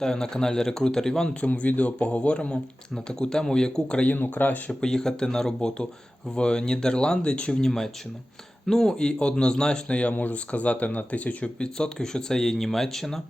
Вітаю на каналі Рекрутер Іван. У цьому відео поговоримо на таку тему, в яку країну краще поїхати на роботу в Нідерланди чи в Німеччину. Ну і однозначно я можу сказати на 1000%, що це є Німеччина.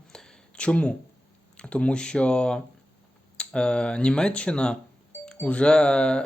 Чому? Тому що е, Німеччина вже,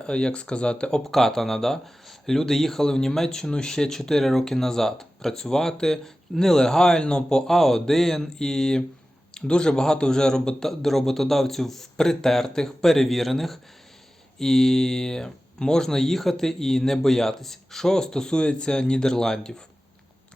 е, як сказати, обкатана. Да? Люди їхали в Німеччину ще 4 роки назад працювати нелегально по А1 і дуже багато вже роботодавців притертих, перевірених, і можна їхати і не боятися. Що стосується Нідерландів.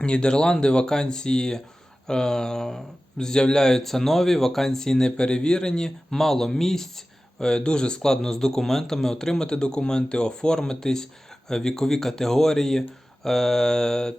Нідерланди вакансії е, з'являються нові, вакансії не перевірені, мало місць, е, дуже складно з документами отримати документи, оформитись, е, вікові категорії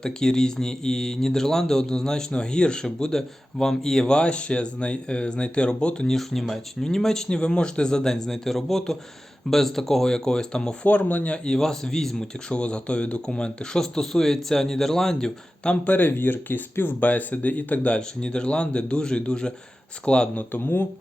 такі різні. І Нідерланди однозначно гірше буде вам і важче е, знайти роботу, ніж в Німеччині. В Німеччині ви можете за день знайти роботу без такого якогось там оформлення, і вас візьмуть, якщо у вас готові документи. Що стосується Нідерландів, там перевірки, співбесіди і так далі. Нідерланди дуже і дуже складно. Тому,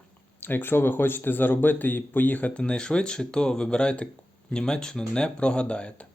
якщо ви хочете заробити і поїхати найшвидше, то вибирайте Німеччину, не прогадаєте.